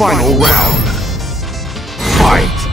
Final round. Fight!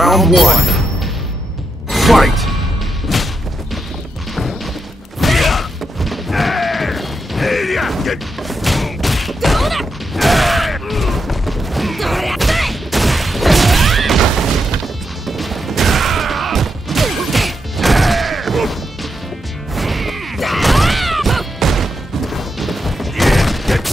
Round one. Fight! KO!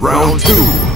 Round two.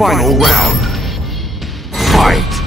Final round. Fight!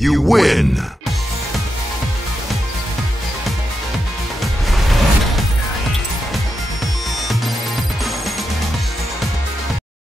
You win!